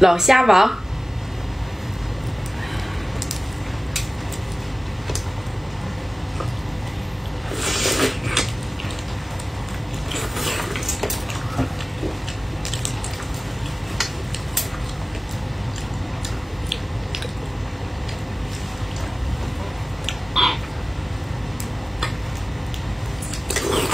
老虾王。